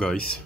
guys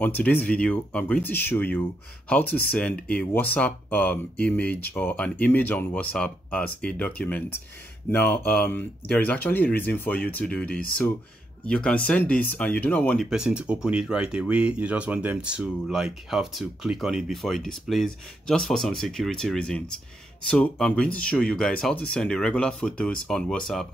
on today's video i'm going to show you how to send a whatsapp um, image or an image on whatsapp as a document. Now um, there is actually a reason for you to do this. So you can send this and you do not want the person to open it right away. You just want them to like have to click on it before it displays just for some security reasons. So i'm going to show you guys how to send the regular photos on whatsapp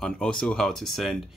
and also how to send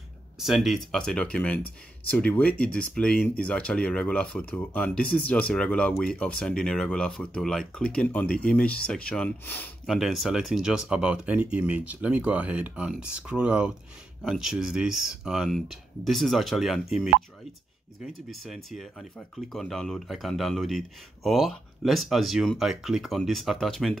send it as a document. So the way it's displaying is actually a regular photo and this is just a regular way of sending a regular photo like clicking on the image section and then selecting just about any image. Let me go ahead and scroll out and choose this and this is actually an image, right? It's going to be sent here and if I click on download, I can download it. Or let's assume I click on this attachment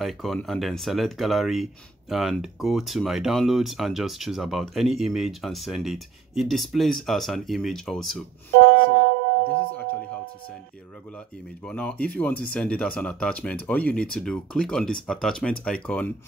icon and then select gallery and go to my downloads and just choose about any image and send it. It displays as an image also. So this is actually how to send a regular image. But now if you want to send it as an attachment, all you need to do, click on this attachment icon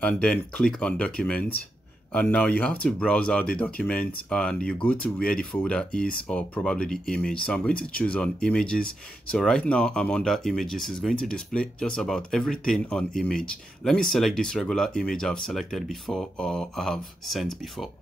and then click on document and now you have to browse out the document and you go to where the folder is or probably the image. So i'm going to choose on images. So right now i'm under images. It's going to display just about everything on image. Let me select this regular image i've selected before or i have sent before.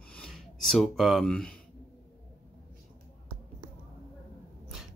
So um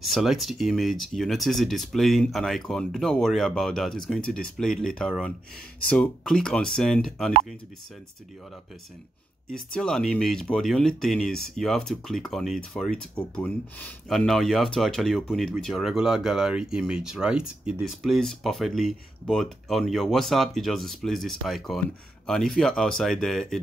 select the image you notice it displaying an icon. Do not worry about that it's going to display it later on. So click on send and it's going to be sent to the other person. It's still an image but the only thing is you have to click on it for it to open. And now you have to actually open it with your regular gallery image right? It displays perfectly but on your whatsapp it just displays this icon and if you're outside there it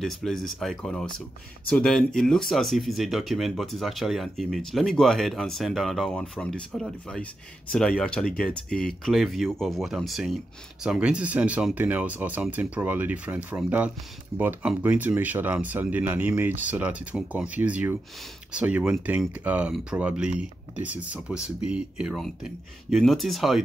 displays this icon also. So then it looks as if it's a document but it's actually an image. Let me go ahead and send another one from this other device so that you actually get a clear view of what i'm saying. So i'm going to send something else or something probably different from that but i'm going to make sure that i'm sending an image so that it won't confuse you so you won't think um, probably this is supposed to be a wrong thing. You notice how it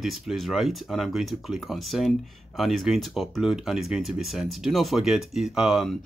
displays right? And i'm going to click on send and it's going to upload and it's going to be sent. Do not forget um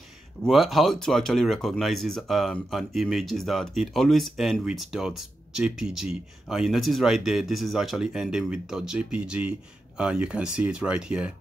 how to actually recognize um an image is that it always end with dot jpg and you notice right there this is actually ending with dot jpg and you can see it right here.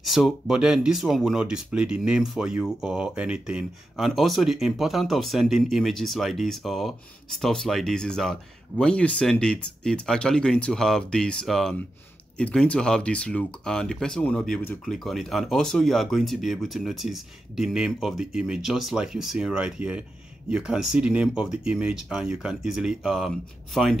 So but then this one will not display the name for you or anything. And also the important of sending images like this or stuffs like this is that when you send it it's actually going to have this um it's going to have this look and the person will not be able to click on it. And also you are going to be able to notice the name of the image just like you're seeing right here. You can see the name of the image and you can easily um, find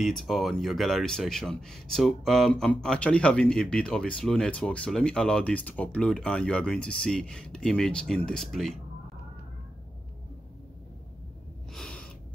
it on your gallery section. So um, I'm actually having a bit of a slow network so let me allow this to upload and you are going to see the image in display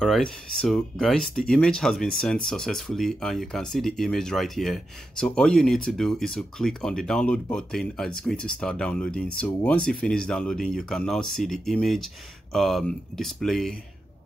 all right so guys the image has been sent successfully and you can see the image right here. So all you need to do is to click on the download button and it's going to start downloading. So once you finish downloading you can now see the image um, display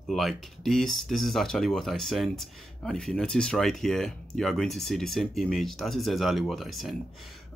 like this. This is actually what i sent. And if you notice right here you are going to see the same image. That is exactly what i sent.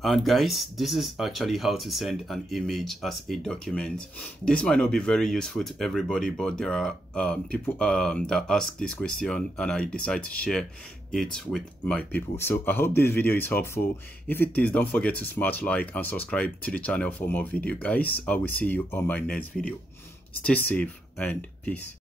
And guys this is actually how to send an image as a document. This might not be very useful to everybody but there are um, people um, that ask this question and i decide to share it with my people. So i hope this video is helpful. If it is don't forget to smash like and subscribe to the channel for more video. Guys i will see you on my next video. Stay safe and peace